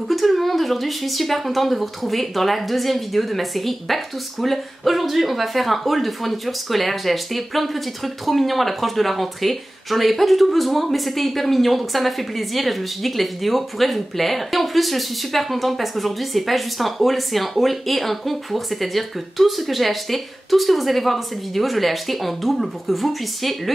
Coucou tout le monde, aujourd'hui je suis super contente de vous retrouver dans la deuxième vidéo de ma série Back to School. Aujourd'hui on va faire un haul de fournitures scolaires, j'ai acheté plein de petits trucs trop mignons à l'approche de la rentrée. J'en avais pas du tout besoin, mais c'était hyper mignon, donc ça m'a fait plaisir et je me suis dit que la vidéo pourrait vous plaire. Et en plus, je suis super contente parce qu'aujourd'hui, c'est pas juste un haul, c'est un haul et un concours, c'est-à-dire que tout ce que j'ai acheté, tout ce que vous allez voir dans cette vidéo, je l'ai acheté en double pour que vous puissiez le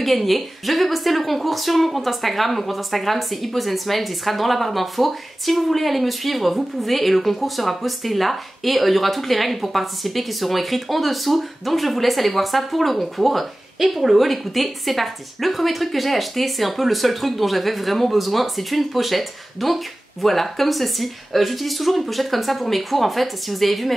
gagner. Je vais poster le concours sur mon compte Instagram, mon compte Instagram c'est Smiles, il sera dans la barre d'infos. Si vous voulez aller me suivre, vous pouvez et le concours sera posté là et euh, il y aura toutes les règles pour participer qui seront écrites en dessous, donc je vous laisse aller voir ça pour le concours. Et pour le haul, écoutez, c'est parti. Le premier truc que j'ai acheté, c'est un peu le seul truc dont j'avais vraiment besoin, c'est une pochette. Donc voilà, comme ceci. Euh, j'utilise toujours une pochette comme ça pour mes cours. En fait, si vous avez vu ma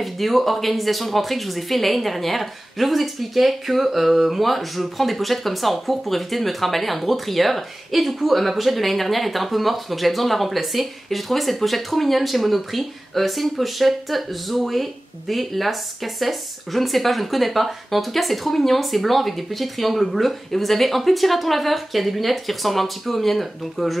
vidéo organisation de rentrée que je vous ai fait l'année dernière, je vous expliquais que euh, moi, je prends des pochettes comme ça en cours pour éviter de me trimballer un gros trieur. Et du coup, euh, ma pochette de l'année dernière était un peu morte, donc j'avais besoin de la remplacer. Et j'ai trouvé cette pochette trop mignonne chez Monoprix. c'est une pochette Zoé des Las Casses. Je ne sais pas, je ne connais pas. Mais en tout cas, c'est trop mignon. C'est blanc avec des petits triangles bleus. Et vous avez un petit raton laveur qui a des lunettes qui ressemblent un petit peu aux miennes. Donc je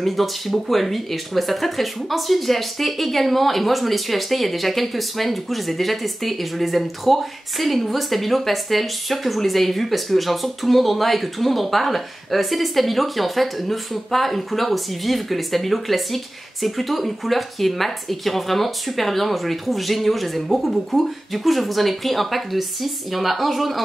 m'identifie beaucoup à lui et je trouvais ça très très chou. Ensuite, j'ai acheté également, et moi je me les suis achetés il y a déjà quelques semaines, du coup je les ai déjà testés et je les aime trop, c'est les nouveaux Stabilo Pastel. Je suis sûre que vous les avez vus parce que j'ai l'impression que tout le monde en a et que tout le monde en parle. Euh, c'est des Stabilo qui en fait ne font pas une couleur aussi vive que les Stabilo classiques, c'est plutôt une couleur qui est mate et qui rend vraiment super bien. Moi je les trouve géniaux, je les aime beaucoup beaucoup. Du coup je vous en ai pris un pack de 6, il y en a un jaune, un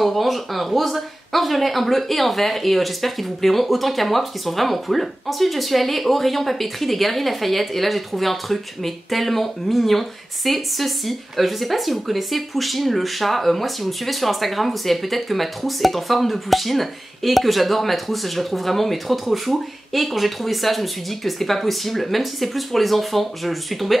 orange, un rose, un violet, un bleu et un vert et euh, j'espère qu'ils vous plairont autant qu'à moi parce qu'ils sont vraiment cool. Ensuite je suis allée au rayon papeterie des Galeries Lafayette et là j'ai trouvé un truc mais tellement mignon, c'est ceci. Euh, je sais pas si vous connaissez Pouchine le chat, euh, moi si vous me suivez sur Instagram vous savez peut-être que ma trousse est en forme de Pouchine et que j'adore ma trousse, je la trouve vraiment mais trop trop chou et quand j'ai trouvé ça je me suis dit que c'était pas possible, même si c'est plus pour les enfants, je, je suis tombée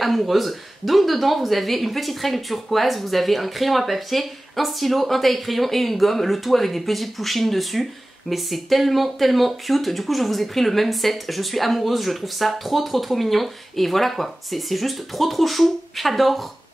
amoureuse. Donc dedans vous avez une petite règle turquoise, vous avez un crayon à papier un stylo, un taille-crayon et une gomme, le tout avec des petites pouchines dessus. Mais c'est tellement, tellement cute. Du coup, je vous ai pris le même set. Je suis amoureuse, je trouve ça trop, trop, trop mignon. Et voilà quoi, c'est juste trop, trop chou. J'adore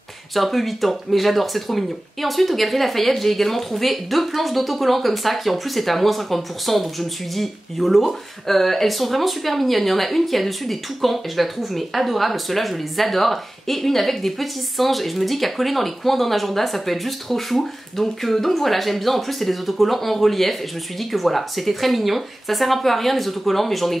j'ai un peu 8 ans, mais j'adore, c'est trop mignon. Et ensuite, au Galeries Lafayette, j'ai également trouvé deux planches d'autocollants comme ça, qui en plus étaient à moins 50%, donc je me suis dit YOLO. Euh, elles sont vraiment super mignonnes. Il y en a une qui a dessus des toucans, et je la trouve mais adorable, ceux-là je les adore. Et une avec des petits singes, et je me dis qu'à coller dans les coins d'un agenda, ça peut être juste trop chou. Donc, euh, donc voilà, j'aime bien. En plus, c'est des autocollants en relief, et je me suis dit que voilà, c'était très mignon. Ça sert un peu à rien les autocollants, mais j'en ai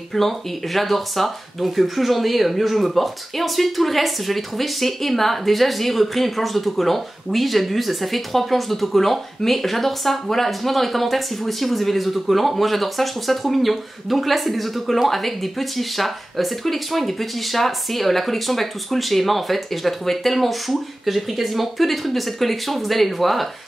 plein, et j'adore ça. Donc euh, plus j'en ai, mieux je me porte. Et ensuite, tout le reste, je l'ai trouvé chez Emma. Déjà, j'ai repris une planche d'autocollants. Oui, j'abuse, ça fait trois planches d'autocollants, mais j'adore ça. Voilà, dites-moi dans les commentaires si vous aussi vous aimez les autocollants. Moi, j'adore ça, je trouve ça trop mignon. Donc là, c'est des autocollants avec des petits chats. Euh, cette collection avec des petits chats, c'est euh, la collection Back to School chez Emma en fait, et je la trouvais tellement chou que j'ai pris quasiment que des trucs de cette collection, vous allez le voir.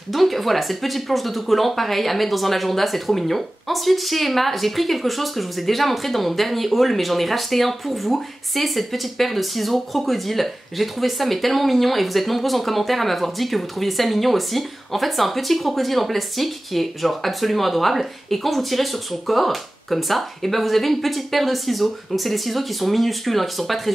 Donc voilà, cette petite planche d'autocollants, pareil, à mettre dans un agenda, c'est trop mignon. Ensuite, chez Emma, j'ai pris quelque chose que je vous ai déjà montré dans mon dernier haul, mais j'en ai racheté un pour vous. C'est cette petite paire de ciseaux crocodile. J'ai trouvé ça mais tellement mignon, et vous êtes nombreux en commentaire à m'avoir dit que vous trouviez ça mignon aussi. En fait, c'est un petit crocodile en plastique qui est genre absolument adorable, et quand vous tirez sur son corps, comme ça, et ben vous avez une petite paire de ciseaux. Donc c'est des ciseaux qui sont minuscules, hein, qui sont pas très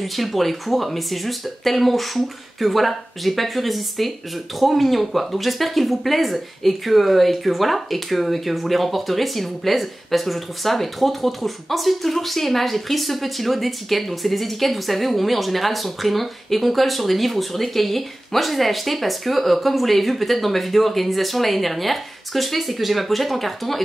utiles pour les cours, mais c'est juste tellement chou que voilà, j'ai pas pu résister, trop mignon quoi. Donc j'espère qu'ils vous plaisent et que, voilà, et que, que vous les remporterez s'ils vous plaisent, parce que je trouve ça mais trop trop trop chou. Ensuite toujours chez Emma, j'ai pris ce petit lot d'étiquettes, donc c'est des étiquettes vous savez où on met en général son prénom et qu'on colle sur des livres ou sur des cahiers. Moi je les ai achetées parce que, euh, comme vous l'avez vu peut-être dans ma vidéo organisation l'année dernière, ce que je fais c'est que j'ai ma pochette en carton et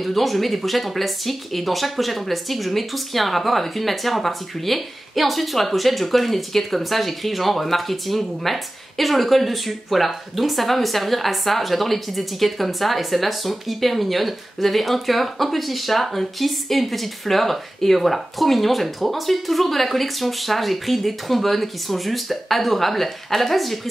dedans je mets des pochettes en plastique. Et dans chaque pochette en plastique je mets tout ce qui a un rapport avec une matière en particulier et ensuite sur la pochette je colle une étiquette comme ça, j'écris genre euh, marketing ou maths et je le colle dessus, voilà. Donc ça va me servir à ça, j'adore les petites étiquettes comme ça et celles-là sont hyper mignonnes. Vous avez un cœur, un petit chat, un kiss et une petite fleur et euh, voilà, trop mignon, j'aime trop. Ensuite toujours de la collection chat, j'ai pris des trombones qui sont juste adorables. À la base j'ai pris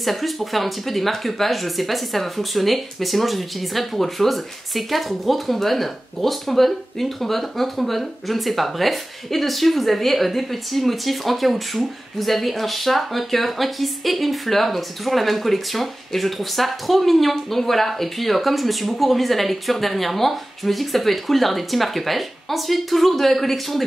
ça plus pour faire un petit peu des marque-pages, je sais pas si ça va fonctionner mais sinon je les utiliserai pour autre chose. C'est quatre gros trombones, grosses trombones, une trombone, un trombone, je ne sais pas, bref. Et dessus vous avez euh, des petits motifs en caoutchouc, vous avez un chat, un cœur, un kiss et une fleur, donc c'est toujours la même collection et je trouve ça trop mignon. Donc voilà, et puis euh, comme je me suis beaucoup remise à la lecture dernièrement, je me dis que ça peut être cool d'avoir des petits marque-pages. Ensuite, toujours de la collection des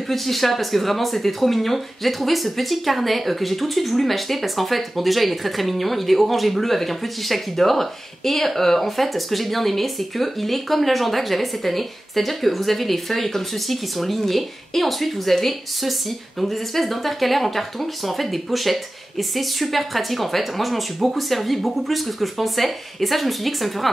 petits chats parce que vraiment c'était trop mignon, j'ai trouvé ce petit carnet euh, que j'ai tout de suite voulu m'acheter parce qu'en fait, bon déjà il est très très mignon, il est orange et bleu avec un petit chat qui dort. Et euh, en fait ce que j'ai bien aimé c'est que il est comme l'agenda que j'avais cette année, c'est-à-dire que vous avez les feuilles comme ceci qui sont lignées et ensuite vous avez ceci, donc des espèces d'intercalaires en carton qui sont en fait des pochettes. Et c'est super pratique en fait. Moi je m'en suis beaucoup servi, beaucoup plus que ce que je pensais. Et ça je me suis dit que ça me ferait un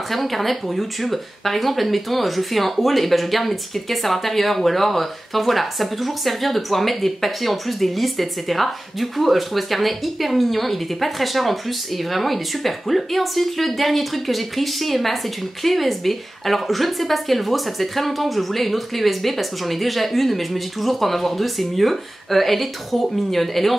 très bon carnet pour YouTube. Par exemple admettons je fais un haul et ben je garde mes tickets de caisse à l'intérieur ou alors euh, enfin voilà ça peut toujours servir de pouvoir mettre des papiers en plus, des listes etc. Du coup euh, je trouvais ce carnet hyper mignon, il était pas très cher en plus et vraiment il est super cool. Et ensuite le dernier truc que j'ai pris chez Emma c'est une clé USB. Alors je ne sais pas ce qu'elle vaut, ça faisait très longtemps que je voulais une autre clé USB parce que j'en ai déjà une mais je me dis toujours qu'en avoir deux c'est mieux. Euh, elle est trop mignonne, elle est en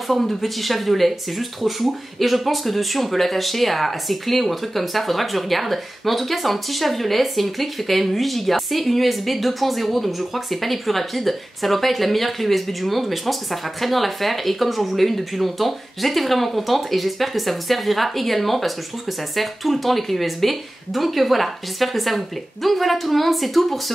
forme de petit chat violet, c'est juste trop chou et je pense que dessus on peut l'attacher à, ses clés ou un truc comme ça, faudra que je regarde. Mais en tout cas c'est un petit chat violet, c'est une clé qui fait quand même 8 Go. C'est une USB 2.0 donc je crois que c'est les plus rapides, ça doit pas être la meilleure clé USB du monde mais je pense que ça fera très bien l'affaire et comme j'en voulais une depuis longtemps, j'étais vraiment contente et j'espère que ça vous servira également parce que je trouve que ça sert tout le temps les clés USB. Donc euh, voilà, j'espère que ça vous plaît. Donc voilà tout le monde, c'est tout pour ce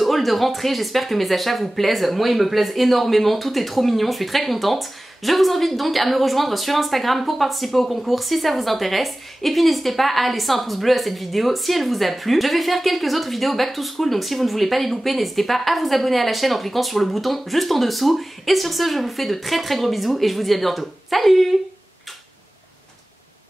haul de rentrée, j'espère que mes achats vous plaisent. Moi ils me plaisent énormément, tout est trop mignon, je suis très contente. Je vous invite donc à me rejoindre sur Instagram pour participer au concours si ça vous intéresse. Et puis n'hésitez pas à laisser un pouce bleu à cette vidéo si elle vous a plu. Je vais faire quelques autres vidéos back to school, donc si vous ne voulez pas les louper, n'hésitez pas à vous abonner à la chaîne en cliquant sur le bouton juste en dessous. Et sur ce, je vous fais de très très gros bisous et je vous dis à bientôt. Salut